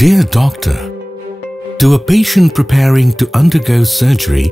Dear doctor, to a patient preparing to undergo surgery,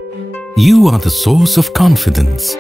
you are the source of confidence.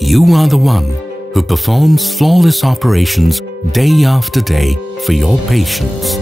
You are the one who performs flawless operations day after day for your patients.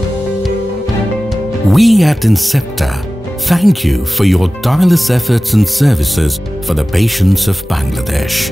We at Incepta thank you for your tireless efforts and services for the patients of Bangladesh.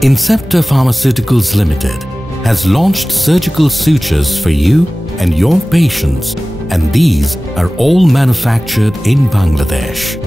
Incepta Pharmaceuticals Limited has launched surgical sutures for you and your patients and these are all manufactured in Bangladesh.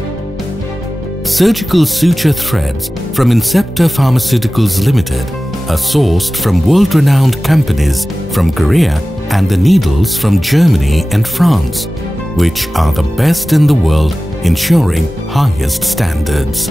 Surgical suture threads from Incepta Pharmaceuticals Limited are sourced from world-renowned companies from Korea and the needles from Germany and France, which are the best in the world ensuring highest standards.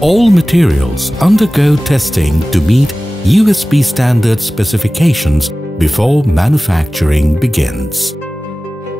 All materials undergo testing to meet USP standard specifications before manufacturing begins.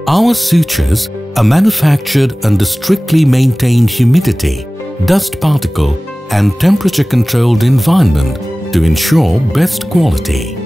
Our sutures are manufactured under strictly maintained humidity, dust particle and temperature-controlled environment to ensure best quality.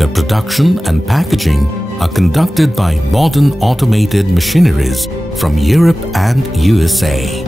The production and packaging are conducted by modern automated machineries from Europe and USA.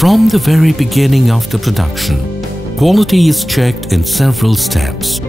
From the very beginning of the production, quality is checked in several steps.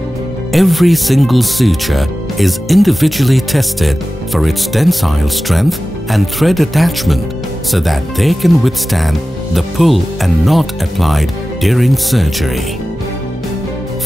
Every single suture is individually tested for its tensile strength and thread attachment so that they can withstand the pull and knot applied during surgery.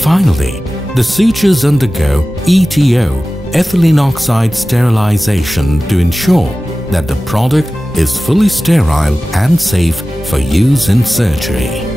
Finally, the sutures undergo ETO, ethylene oxide sterilization to ensure that the product is fully sterile and safe for use in surgery.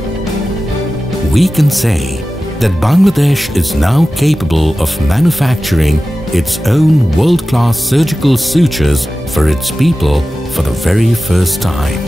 We can say that Bangladesh is now capable of manufacturing its own world-class surgical sutures for its people for the very first time.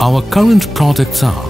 Our current products are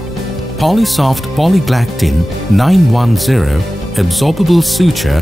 Polysoft Polyglactin 910 Absorbable Suture,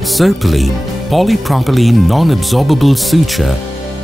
Surpolene Polypropylene Non-Absorbable Suture,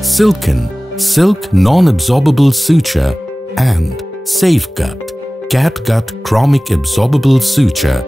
Silkin Silk Non-Absorbable Suture and Safegut Catgut Chromic Absorbable Suture